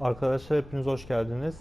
Arkadaşlar hepiniz hoş geldiniz.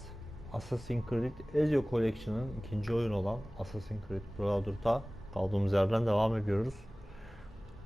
Assassin's Creed Ezio Collection'ın ikinci oyunu olan Assassin's Creed Brotherhood'a kaldığımız yerden devam ediyoruz.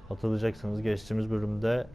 Hatırlayacaksınız geçtiğimiz bölümde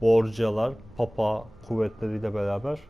Borcalar, Papa kuvvetleriyle beraber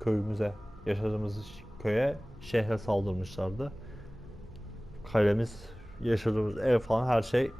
köyümüze, yaşadığımız köye, şehre saldırmışlardı. Kalemiz, yaşadığımız ev falan her şey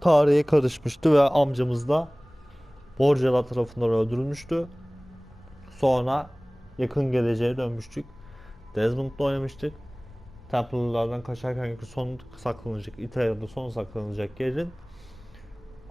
tarihe karışmıştı ve amcamız da Borcalar tarafından öldürülmüştü. Sonra yakın geleceğe dönmüştük. Desmond'da oynamıştık. Templar'lardan kaçarken son saklanacak, İtalya'da son saklanacak yerin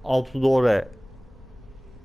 Altudore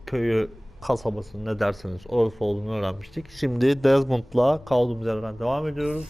köyü kasabası ne derseniz orası olduğunu öğrenmiştik. Şimdi Desmond'la kaldığımız yerden devam ediyoruz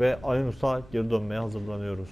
ve Aynus'a geri dönmeye hazırlanıyoruz.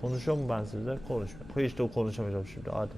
Konuşuyor mu ben sizle? Konuşmuyor. Hiç de konuşamayacağım şimdi hadi.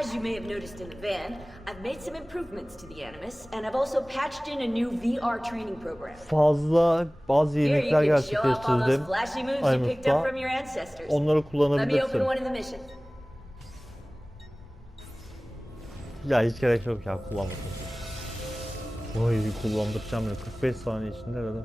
As you may have noticed in the van, I've made some improvements to the Animus, and I've also patched in a new VR training program. Fazla bazı Here you yenilikler can show off all those gerçekleştirdim. flashy moves you picked up Aynus'ta. from your ancestors. Onları Let me kullanabilirsin. one the. Ya hiç gerek yok ya kullanmasın. Oy kullandıracağım ya 45 saniye içinde herhalde.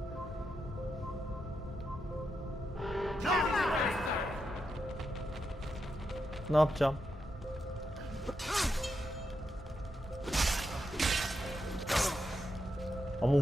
Ne yapacağım?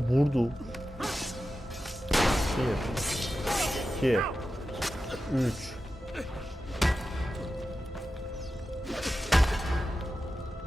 Vurdu. Bir. iki, Üç.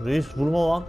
Reis vurma lan.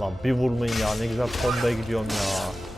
Lan bir vurmayın ya ne güzel kombaya gidiyorum ya.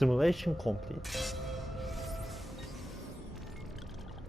Simulation complete.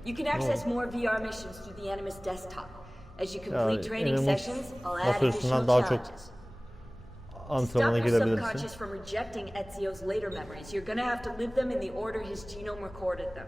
You can access more VR missions through the Animus desktop. As you complete Yani training Animus sessions, I'll add additional daha çok challenges. Antrenmana Stop your girebilirsin. subconscious from rejecting Ezio's later memories. You're gonna have to live them in the order his genome recorded them.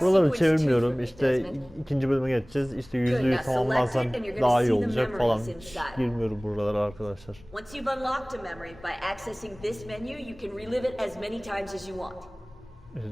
Buraları çevirmiyorum. İşte ikinci bölüme geçeceğiz. İşte yüzüğü tamamlarsam daha iyi olacak falan. Hiç girmiyorum buralara arkadaşlar. Once you've unlocked a memory by accessing this menu, you can relive it as many times as you want.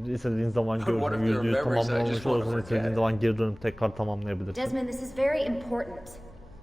İstediğin zaman görürüm. Yüzüğü tamamlamış olursan istediğin zaman geri dönüp tekrar tamamlayabilirsin. Desmond, this is very important.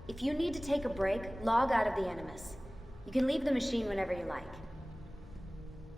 If you need to take a break, log out of the Animus. You can leave the machine whenever you like.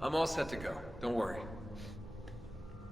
I'm all set to go. Don't worry.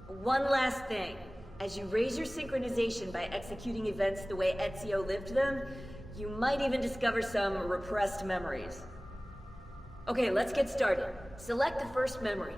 One last thing. As you raise your synchronization by executing events the way Ezio lived them, you might even discover some repressed memories. Okay, let's get started. Select the first memory.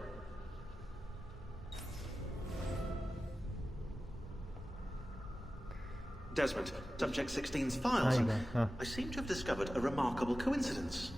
Desmond, Subject 16's files. Aynen, ha. I seem to have discovered a remarkable coincidence.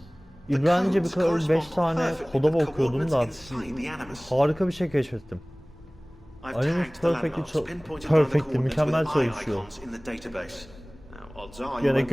İbranice bir codes kadar 5 correspond tane perfectly koda with bakıyordum da harika bir şey keşfettim. I've Animus perfectly landmarks, çal- pinpointed by the perfectly, mükemmel çalışıyor. icons in the database. Now, odds are you Yine anything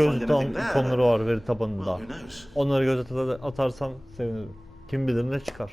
there. ikonları var veri tabanında. Well, who knows? Onları ata- atarsam sevinirim. Kim bilir ne çıkar.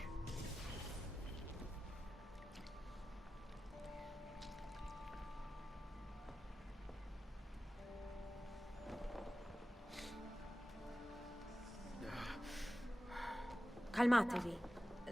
Calmatevi.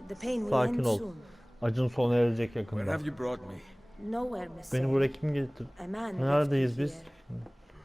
The pain will Sakin end ol. soon. Acın sona erecek yakında. Beni buraya kim getirdi? Neredeyiz biz?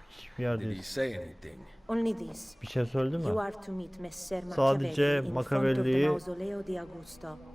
Hiçbir yerdeyiz. Bir şey söyledi mi? Sadece Machiavelli'yi.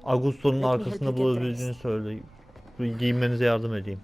Augusto'nun arkasında bulabileceğini söyle. Giyinmenize yardım edeyim.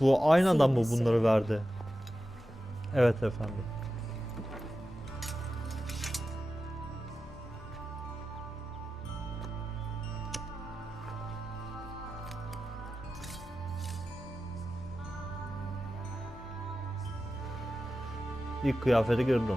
Bu aynı adam mı bunları verdi? Evet efendim. İlk kıyafeti gördüm.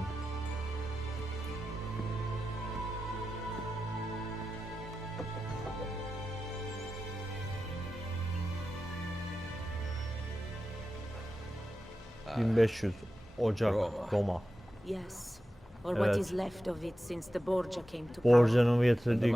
Uh, 1500 Ocak Roma. Roma. Yes. Or what is left of it since the Borgia came to Borgia'nın getirdiği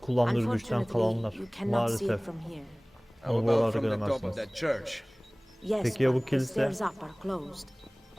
kullanılır güçten kalanlar maalesef. Onu buralarda göremezsiniz. Peki ya bu kilise?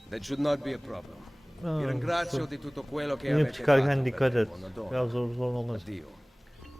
That should not be a problem. Ha, Vi ringrazio di tutto quello che İnip avete çıkarken fatto dikkat et. Biraz zor sorun olmaz. Addio.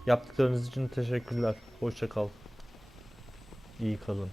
Yaptıklarınız için teşekkürler. Hoşça kal. İyi kalın.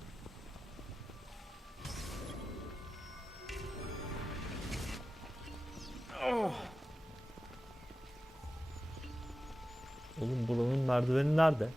Oğlum buranın merdiveni nerede?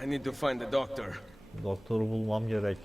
I need to find the doctor. Doktoru bulmam gerek.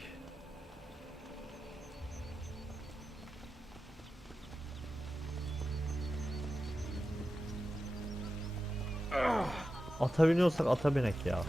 Ata biniyorsak ata binek ya.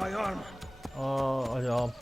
My arm. Aa ayağım.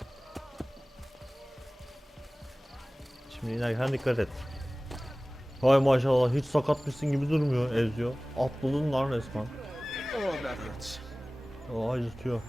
Şimdi inerken dikkat et. Hay maşallah hiç sakatmışsın gibi durmuyor Ezio. Atladın lan resmen. Oh, acıtıyor.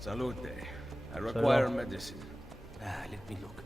Salute. I require medicine. Ah, let me look.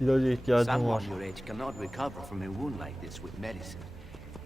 İlaca ihtiyacım var. Someone your age cannot recover from a wound like this with medicine.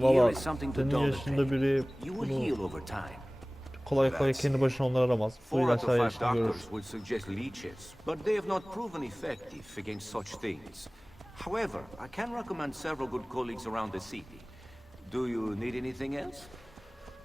Valla senin yaşında biri bunu kolay kolay kendi başına onları aramaz. Bu ilaçlar yaşını görür. However, I can recommend several good colleagues around the city. Do you need anything else?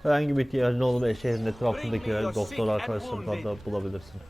Herhangi bir ihtiyacın olduğu şehrin etrafındakiler doktor arkadaşlarından da bulabilirsin.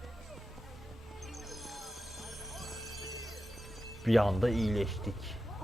Bir anda iyileştik.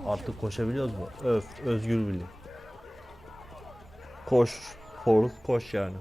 Artık koşabiliyoruz mu? Öf, özgür birlik. Koş, Forrest koş yani.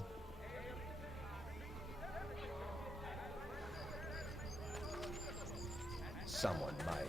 Someone age.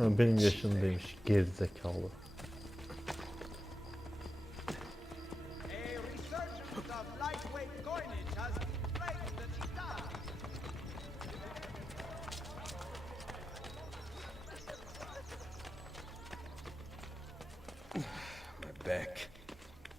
Ha, Benim yaşımdaymış gerizekalı.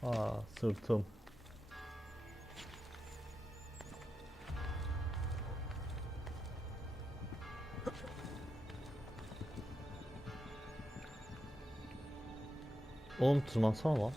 Aa sırtım. Oğlum tırmansana lan.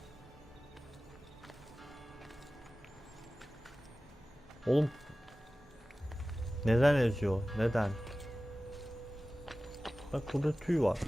Oğlum. Neden eziyor? Neden? Bak burada tüy var.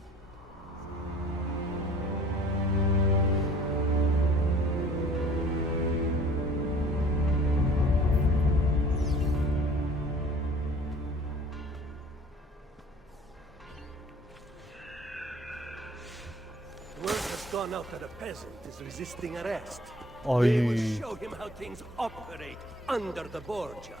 Gone out that a peasant is resisting arrest. Ay. We will show him how things operate under the Borgia.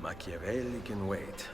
Machiavelli can wait.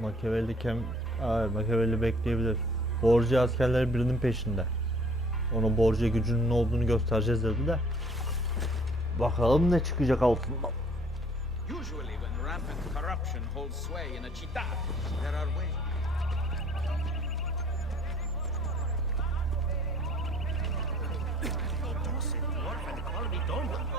Machiavelli kem... Evet, Machiavelli bekleyebilir. Borgia askerleri birinin peşinde. Ona Borgia gücünün ne olduğunu göstereceğiz dedi de. Bakalım ne çıkacak altından. Usually, when rampant corruption holds sway in a città, there are ways.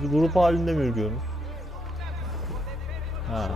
Siz grup halinde mi yürüyorsunuz? Ha.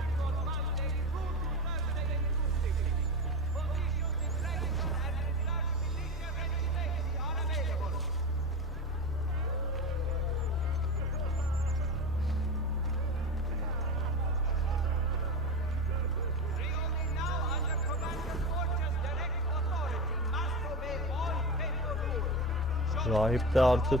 Rahip de artık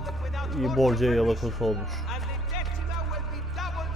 iyi borca yalakası olmuş.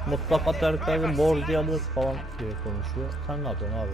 Mutlaka terkleri borcu alırız falan diye konuşuyor. Sen ne yapıyorsun abi?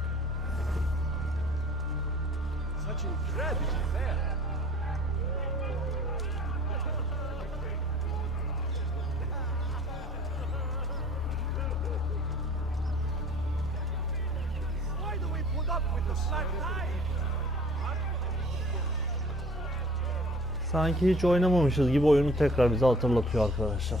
Sanki hiç oynamamışız gibi oyunu tekrar bize hatırlatıyor arkadaşlar.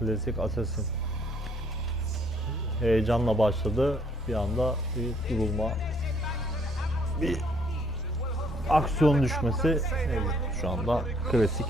Klasik Assassin. Heyecanla başladı. Bir anda bir durulma. Bir aksiyon düşmesi. Evet, şu anda klasik.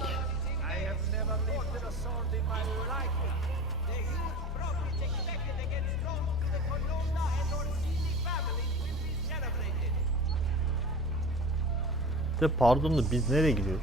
De pardon da biz nereye gidiyoruz?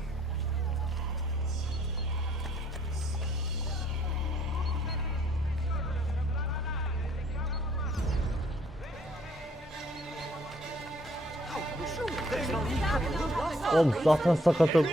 Oğlum zaten sakatım.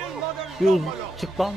Uz çık lan.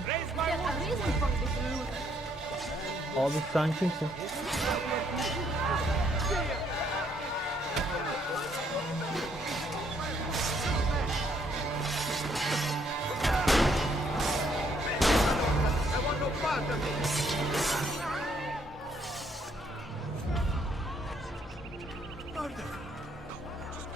Abi sen kimsin?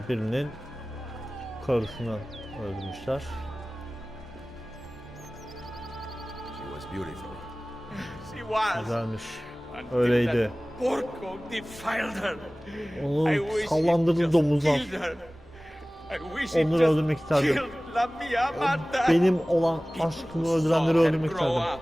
Ha birinin karısını öldürmüşler. She was beautiful. She was. Güzelmiş. Öyleydi. that Porco defiled her. Onu I wish sallandırdı domuzlar. killed her. I wish he'd Onları just öldürmek isterdim. Benim olan aşkımı öldürenleri öldürmek isterdim. up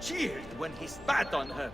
Cheered when he spat on her.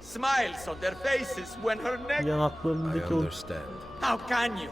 Smiles on their faces when her neck. I Yanaklarındaki o understand. How can you?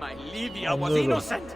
My Lydia was Anlıyorum. innocent.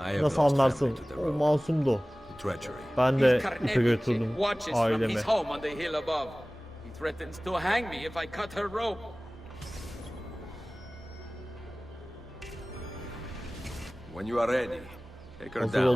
I have nasıl anlarsın? O masumdu. Treachery. Ben de ipe Carnegie götürdüm watches from ailemi. his home on the hill above. He threatens to hang me if I cut her rope. When you are ready, take her Hazır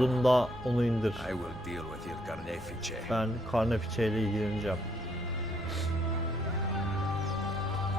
onu indir. I will deal with Il Carnefice. Ben Karnefiçe ile ilgileneceğim.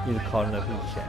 İl Karnefiçe.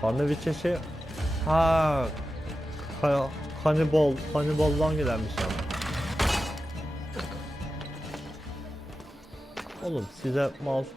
Karnefiçe şey... Ha, ka kanibal, kanibaldan gelenmiş yani. Oğlum size mouse...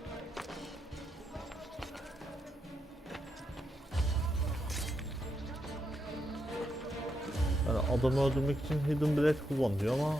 Yani adamı öldürmek için Hidden Blade kullanıyor ama.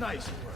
Nice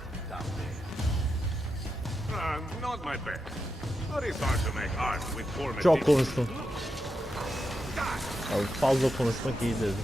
Çok materials. konuştun. Abi fazla konuşmak iyidir.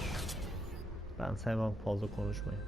Ben sevmem fazla konuşmayı.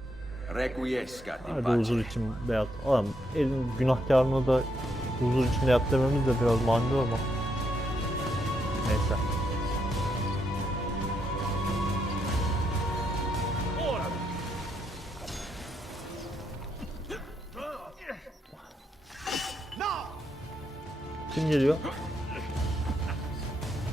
Hadi huzur için beyat. Adam elin günahkarına da huzur içinde yat dememiz de biraz manidar ama. Neyse.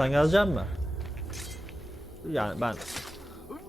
Sen gelecek mi? Yani ben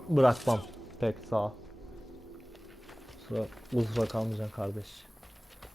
bırakmam pek sağ. Sıra bu sıra kalmayacaksın kardeş.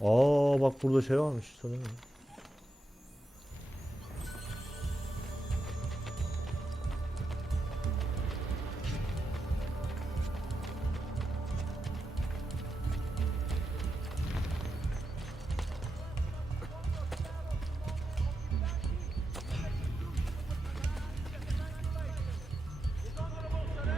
Aa bak burada şey varmış sanırım.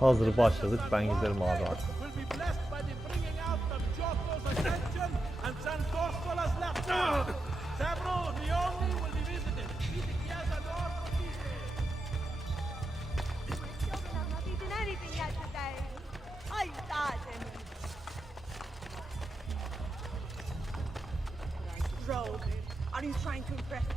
Hazır başladık ben giderim abi artık.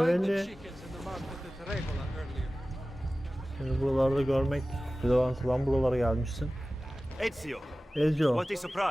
Earlier. Seni buralarda görmek Levantı'dan buralara gelmişsin. Ezio, Ezio.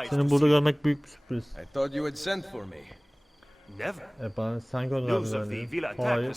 Seni burada görmek büyük bir sürpriz. I thought you had sent for me. Never. E bana sen gönderdin beni. Hayır.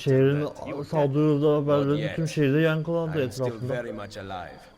Şehrin saldırıda haberleri tüm şehirde yankılandı etrafında.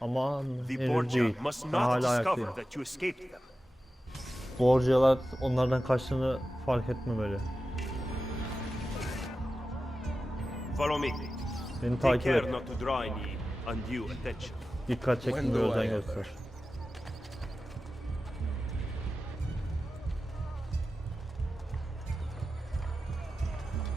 Ama henüz değil. must Ben not hala them. Borcalar onlardan kaçtığını fark etmemeli. Follow me. Beni Take takip et. care not to draw any undue attention. Dikkat When çekmeye do I özen ever? göster.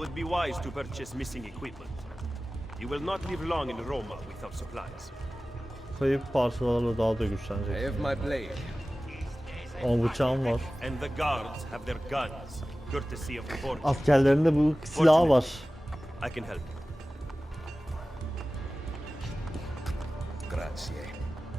Would be wise to purchase missing equipment. You will not live long in Roma without supplies. Kayıp parçalarla daha da I güçlenecek. have my blade. Ama bıçağım var. And the guards have their guns, courtesy of the Borgia. Askerlerinde bu silah var. I can help you. Grazie.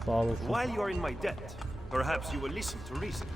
Sağ olasın. While you are in my debt, perhaps you will listen to reason.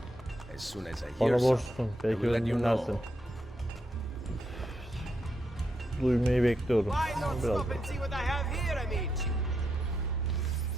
As soon as I hear Bana. I Belki will let beni you dinlersin. Duymayı bekliyorum. Biraz.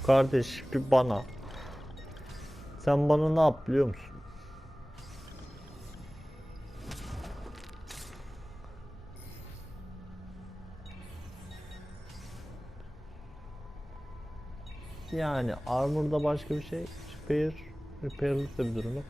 Kardeş bir bana. Sen bana ne yap biliyor musun? Yani armor'da başka bir şey. Repair, repair'lık da bir durum yok.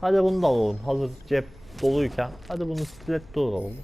Hadi bunu da alalım. Hazır cep doluyken. Hadi bunu stiletto alalım.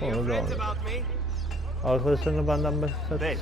Sonra me. Arkadaşlarını benden bahset.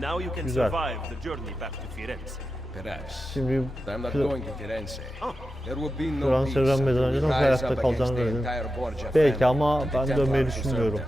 Now you can Güzel. survive the journey back to Firenze. Perhaps. Şimdi I'm not going to Firenze. Oh. There will be no Fransa peace öğrenmeden until önce nasıl hayatta kalacağını Borgia Belki ama ben dönmeyi düşünmüyorum.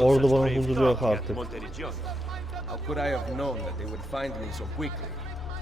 Orada bana huzur yok artık. Monteriggioni. How could I have known that they would find me so quickly?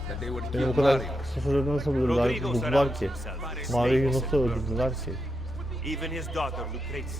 That they would Beni kill bu kadar sürede nasıl Rodrigo buldular ki? Snakes Yunus'u öldürdüler ki.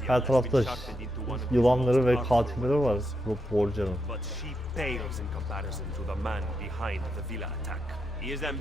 Her tarafta yılanları ve katilleri var bu Borca'nın.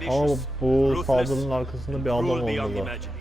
Ama bu saldırının arkasında bir adam olmalı. imagining.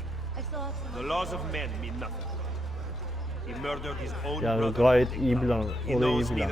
The laws of men mean nothing. He murdered his own Yani brother. gayet iyi bilen, orayı iyi bilen.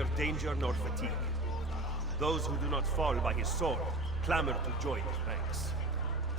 Those who do not fall by his sword clamor to join his ranks.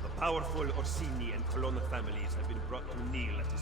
The powerful Orsini and Colonna families have been brought to kneel at his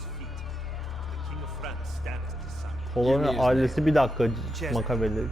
Polonya ailesi bir dakika. Makabeli.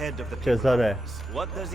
İntend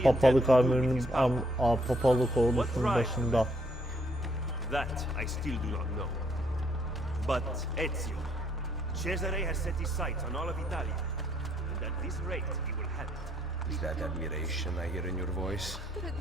Papalık power? am, a, papalık ordusunun başında. That I still do not know. But Ezio, Cesare has set his sights on all of Italia, and at this rate he will have it. Is that admiration I hear in your voice?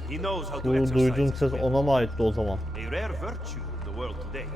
He knows how to Bu exercise duyduğum ses ona mı aitti o zaman? A rare virtue in the world today.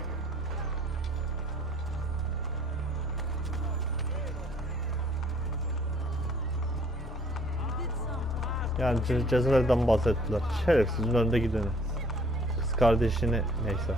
Yani Ce- Cezare'den bahsettiler. Şerefsizin önde gideni. Kız kardeşini neyse.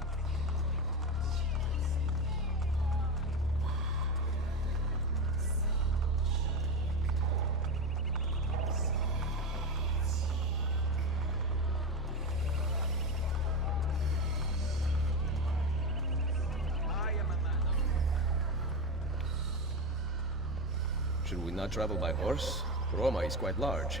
Travel by horse? Roma is quite large.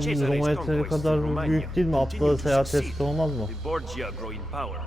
Cesare's Roma yeteri kadar büyük değil mi? to seyahat etsi olmaz mı? Borgia grow in power.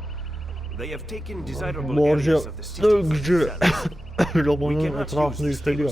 They have taken desirable Borgia areas of the city for gücü themselves. We Roma'nın the yükseliyor.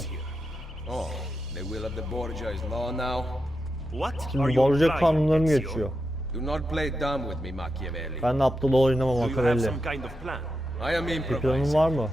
Oh, the will of the Borgia is law now? What are Şimdi you Borgia kanunlarını geçiyor. Do not play dumb with me, Machiavelli. Ben aptal oynamam Machiavelli. Bir planın var mı?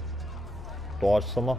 Doğaçlama.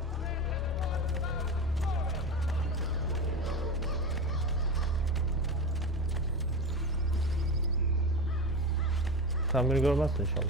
Sen beni görmezsin inşallah.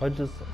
Acısın.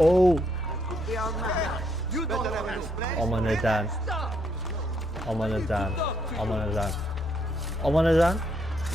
Oh. Ama neden? Ama neden? Ama neden? Ama neden?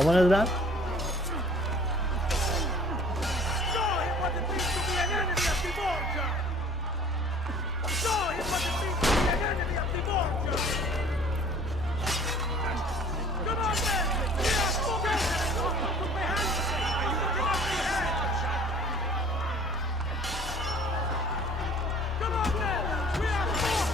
Ama neden?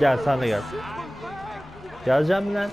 Gel sen de gel. Geleceğim lan.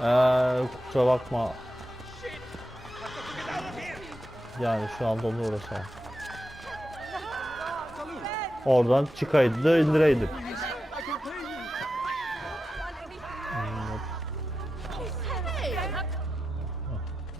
Eee kusura bakma. Yani şu anda onunla uğraşamam. Oradan çıkaydı da indireydim.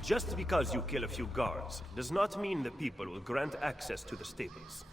Just because you kill a few guards does not mean the people will grant access to the stables.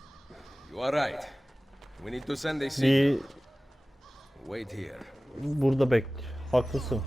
You are right. We need to send a Bir. Wait here. burada bek. Haklısın.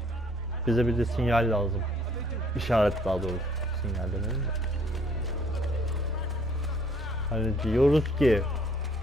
Bize bir de sinyal lazım. İşaret daha doğrusu. Sinyal demeyelim de. Hani diyoruz ki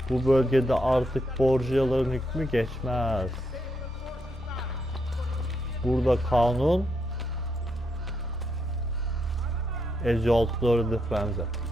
bu bölgede artık borcuyaların hükmü geçmez. Burada kanun as you outlaw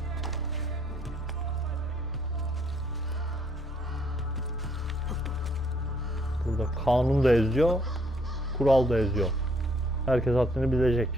kanun da eziyor, kural da eziyor. Herkes haddini bilecek.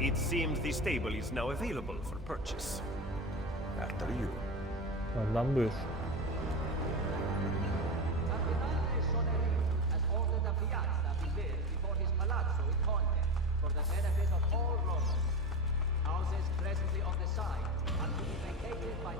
It seems the stable is now available for purchase. After you. Önden buyur.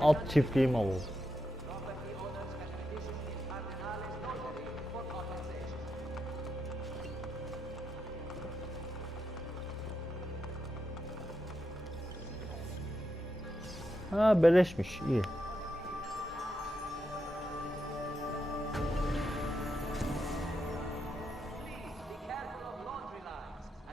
Notary for compensation. Ha beleşmiş iyi.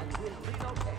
And will relocate.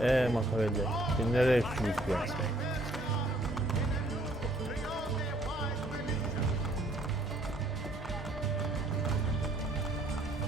Eee Makavelli. Şimdi nereye sürüklüyor?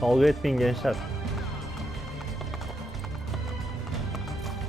Kavga etmeyin gençler.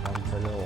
Mantele o.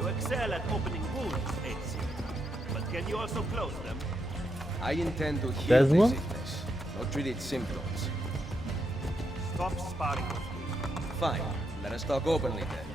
You excel at opening wounds, Ezio. But can you also close them? I intend to heal Desmond? the sickness, not treat its symptoms. Stop sparring with me. Fine. Let us talk openly then.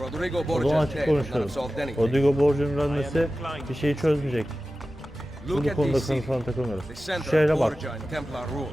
Rodrigo O zaman Borgia's açık death has not solved anything. Rodrigo Borgia'nın ölmesi bir şeyi çözmeyecek. Look at konuda this city, takılmıyoruz. the Şu center şehre of bak. Borgia and Templar rule.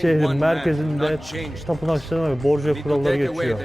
Şehrin merkezinde tapınakçıların ve to kuralları geçiyor.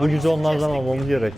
Bu gücü onlardan almamız gerek.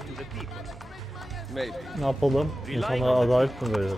Ne yapalım? İnsanlara adalet mi verelim?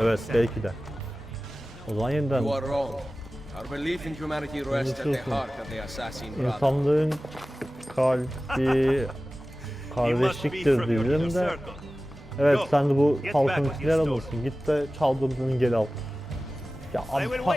Evet belki de. O zaman yeniden. İnsanlığın kalbi kardeşliktir inner de. Evet sen de bu halkın stole. alırsın. Git de çaldığımızın geri al. Ya abi, pa-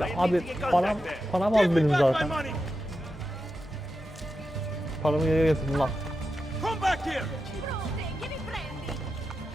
ya abi param, param az benim zaten. Paramı geri getirin lan.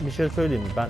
Bir şey söyleyeyim mi? Ben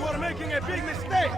You are making a big mistake!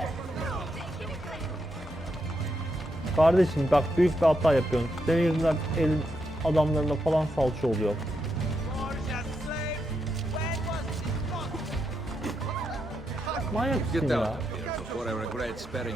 kardeşim bak büyük bir hata yapıyorsun. Senin yüzünden elin adamlarına falan salça oluyor.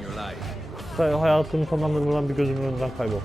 Your life. Sen hayatını sonlandırmadan bir gözümün önünden kaybol.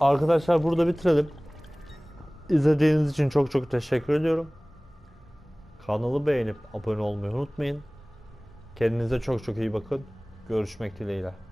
Arkadaşlar burada bitirelim. İzlediğiniz için çok çok teşekkür ediyorum. Kanalı beğenip abone olmayı unutmayın. Kendinize çok çok iyi bakın. Görüşmek dileğiyle.